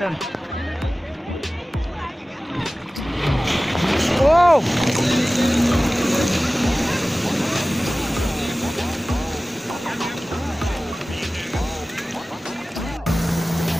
यार ओ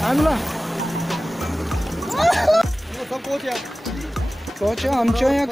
आणला सब कोच है कोच आमच्या या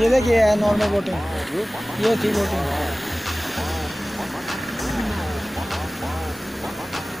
ये देखिए है नॉर्मल बोटिंग ये थी बोटिंग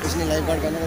इसने लाइफ गार्ड करना था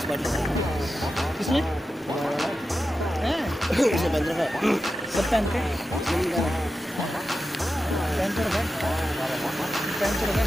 स्पॉट लगा किसने? हैं। इसने बंद रखा सब नहीं कहा पहन तो रखा। पहन तो रखा है।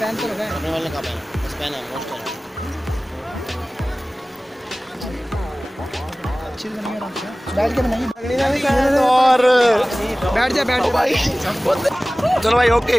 पहन तो रखा है। अपने वाले का पहना बस पहना मोस्ट अच्छी बनी है आराम से। बैठ के बनाइए और बैठ जा बैठ जा। भाई चलो भाई ओके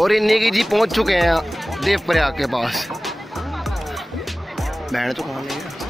और ये नेगी जी पहुँच चुके हैं देव प्रयाग के पास। बैंड तो कहाँ ले गया?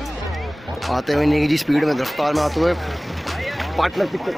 आते हुए नेगी जी स्पीड में रफ्तार में आते हुए। पार्टनर पिक्चर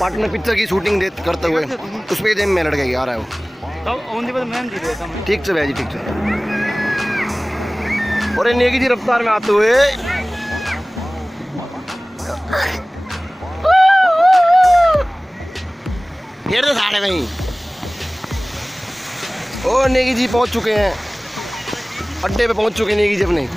पार्टनर पिक्चर की शूटिंग दे करते हुए उसमें जिम में लड़के आ रहा है वो। ठीक से भैया जी ठीक से और नेगी जी रफ्तार में आते हुए। फिर तो साढ़े वहीं। ओ नेगी जी पहुँच चुके हैं। अड्डे पे पहुँच चुके हैं नेगी जी अपने।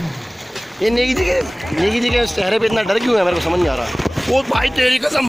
ये नेगी जी के नेगी जी के चेहरे पे इतना डर क्यों है? मेरे को समझ नहीं आ रहा। ओ भाई तेरी कसम।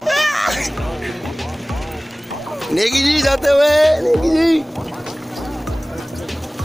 नेगी जी जाते हुए नेगी जी।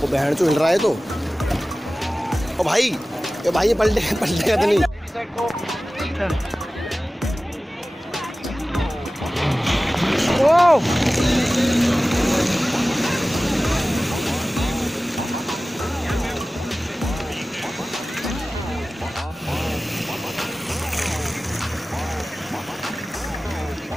वो बहन चो हिल रहा है तो। ओ भाई ये भाई ये पलटे पलटेगा तो नहीं।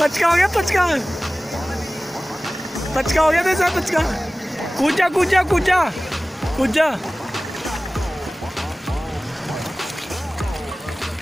पचका हो गया, पचका। पचका हो गया साथ, पचका। कूचा कूचा कूचा कूचा।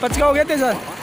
पचका हो गया साथ।